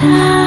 Ah.